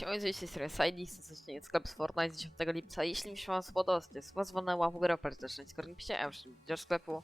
Siema, z tej strony Sidis, to jest sklep z Fortnite z 10 lipca. Jeśli mi się wam spodobał, to jest dzwonę łapę górę, też skoro nie pisałem do sklepu.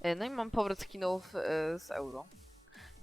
E, No i mam powrót skinów e, z euro.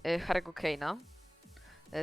E, Harry'ego Kane'a.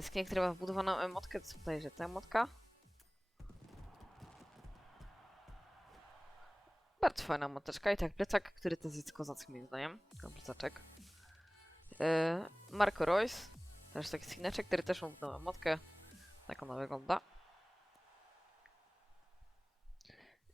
Skin, który ma wbudowaną emotkę, co tutaj, że ta emotka? Bardzo fajna moteczka i tak plecak, który to jest kozacki moim zdaniem. Ten plecaczek. Marco Royce. Też taki skineczek, który też ma wbudową emotkę. Tak ona wygląda.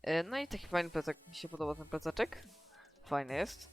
E, No i taki fajny plecak, mi się podoba ten plecaczek. Fajny jest.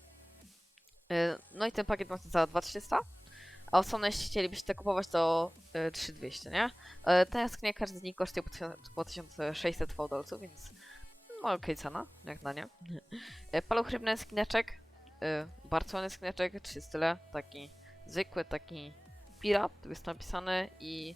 E, No i ten pakiet ma za 2300. A osobno jeśli chcielibyście to kupować to e, 3200, nie? E, Ten skin każdy z nich kosztuje po 1000 po 1600 fałdolców, więc no okej cena, jak na nie. E, Paluch rybny skineczek. Bardzo ładny skineczek, trzy style, taki zwykły, taki pirat, tu jest napisane i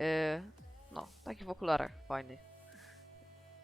e, no, taki w okularach, fajny.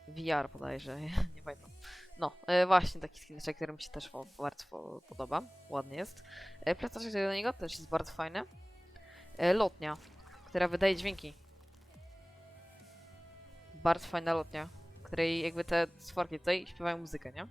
VR bodajże, nie pamiętam. No, e, właśnie taki skineczek, który mi się też bardzo po- podoba, ładny jest. E, plecaczek do niego też jest bardzo fajny. E, lotnia, która wydaje dźwięki. Bardzo fajna lotnia, której jakby te stworki tutaj śpiewają muzykę, nie?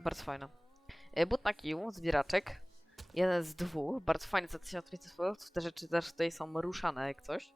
Bardzo fajna. E, but na zbieraczek. Jeden z dwóch, bardzo fajny za 1500 zł. Te rzeczy też tutaj są ruszane jak coś.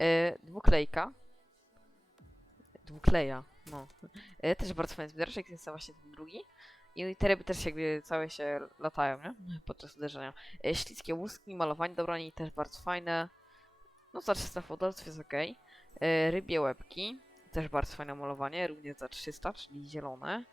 E, dwuklejka. Dwukleja, no. E, też bardzo fajny zbieraczek, jest to właśnie ten drugi. I te ryby też jakby całe się latają, nie? Podczas uderzenia. E, śliskie łuski, malowanie do broni też bardzo fajne. No za 300 fotolców jest ok. E, rybie łebki, też bardzo fajne malowanie, również za 300, czyli zielone.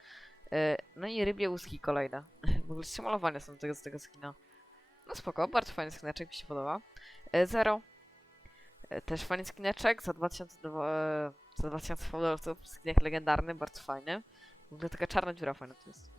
E, no i rybie łuski kolejne. W ogóle malowania są tego, z tego skina. No spoko, bardzo fajny skineczek, mi się podoba. E, Zero. E, też fajny skineczek za 2000, e, za 2000 dolców. Skinek legendarny, bardzo fajny. W ogóle taka czarna dziura fajna to jest.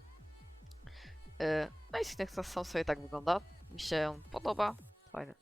E, no i skinek sam sobie tak wygląda. Mi się on podoba. Fajny.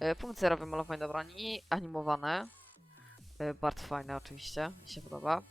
E, punkt zerowy malowanie broni. Animowane. E, bardzo fajne oczywiście. Mi się podoba.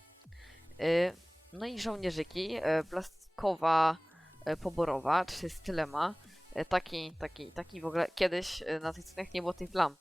E, no i żołnierzyki. E, plastikowa e, poborowa. Trzy style ma. E, taki, taki, taki w ogóle kiedyś e, na tych scenach nie było tych plam.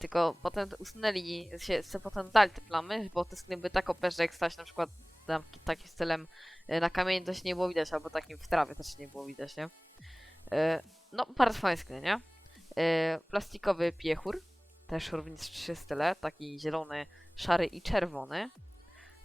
Tylko potem usunęli się, se potem dali te plamy, bo te skiny były tak OP, jak stać na przykład tam, takim stylem na kamieniu to się nie było widać, albo takim w trawie też nie było widać, nie? No, bardzo fajne skiny, nie? Plastikowy piechur, też również trzy style, taki zielony, szary i czerwony.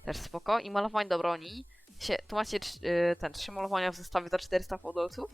Też spoko. I malowanie do broni. Się, tu macie e, ten, trzy malowania w zestawie za 400 fodolców.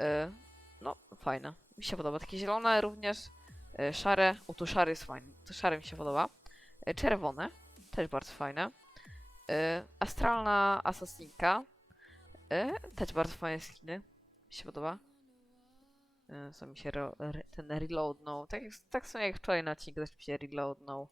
E, no, fajne. Mi się podoba. Takie zielone również. E, szare. O, tu szary jest fajny. To szary mi się podoba. Czerwone. Też bardzo fajne. Astralna asasinka. E, też bardzo fajne skiny. Mi się podoba. Co mi się re, ten reloadnął. Tak, tak samo jak wczoraj na odcinku też mi się reloadnął.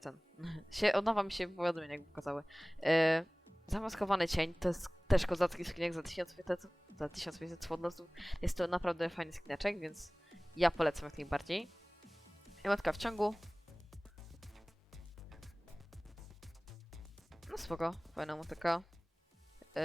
Ten. się, od nowa mi się powiadomienia jakby pokazały. Zamaskowany cień to jest też kozacki skinek za 1500 za 1500 fodlosów. Jest to naprawdę fajny skineczek, więc ja polecam jak najbardziej. Emotka w ciągu. No spoko, fajna emotka. Yy,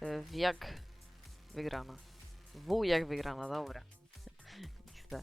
yy, w jak wygrana. W jak wygrana, dobra.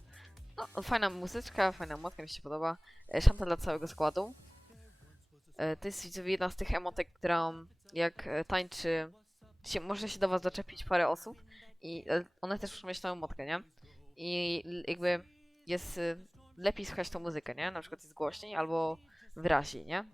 No, fajna muzyczka, fajna emotka, mi się podoba. E, Szanta dla całego składu. E, to jest widzowie jedna z tych emotek, którą jak e, tańczy, się, może się do was doczepić parę osób i e, one też muszą mieć tą emotkę, nie? I jakby jest lepiej słychać tą muzykę, nie? Na przykład jest głośniej albo wyraźniej, nie?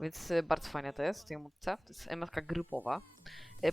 Więc bardzo fajne to jest w tej emotce. To jest emotka grupowa.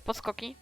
Podskoki.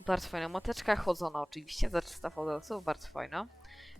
Bardzo fajna moteczka, chodzona oczywiście, za 300 fotosów, bardzo fajna.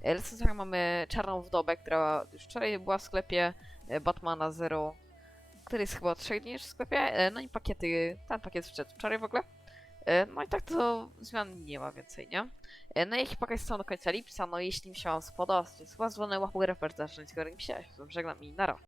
Licencjach mamy czarną wdobę, która już wczoraj była w sklepie, Batmana Zero, który jest chyba od 3 dni już w sklepie, e, no i pakiety, ten pakiet wszedł wczoraj w ogóle. E, No i tak to zmian nie ma więcej, nie? E, No i jaki pakiet są do końca lipca, no jeśli mi się wam spodobał, to jest was dzwony, łapkę, refer, zacząć, mi się, żegnam i nara.